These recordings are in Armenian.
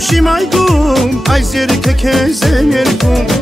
իմ այգում այս երգը քեզ եմ երգում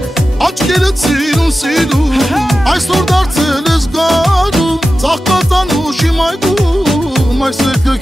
Աչքերը ցիրուն սիրում Այսօր դարձել ես գարում Ծաղկացան ուշ իմ այգում Այս երգը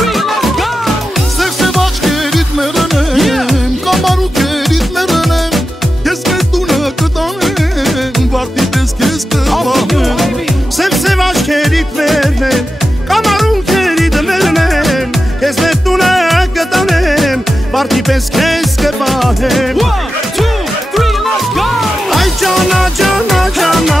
աչքերիդ մերնեմ Կամարուն քերիդ մերնեմ Քեզ մեր տունը կտանեմ Բարդի պես քեզ կպահեմ One, two, three, let's go. Այ ջանա ջանա ջանա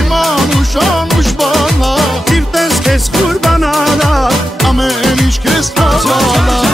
Իմ անուշ անուշ բանա Տիրտես քեզ կուրբանարա Ամեն ինչ քեզ հավանա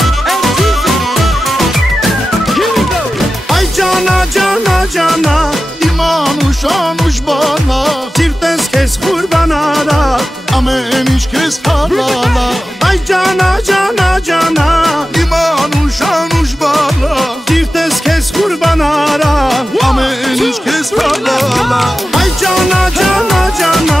քեզ հավանա Այ ջանա ջանա ջանա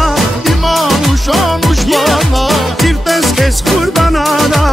Իմ անուշ անուշ բանա Տիրտես քեզ կուրբանարա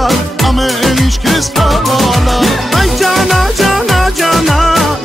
Ամեն ինչ քեզ հավանա Այ ջանա ջանա ջանա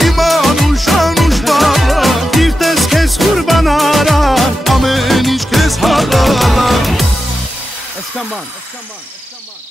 Իմ անուշ անուշ բանա Տիրտես քեզ կուրբանարա Ամեն ինչ քեզ հավանա Let's come on.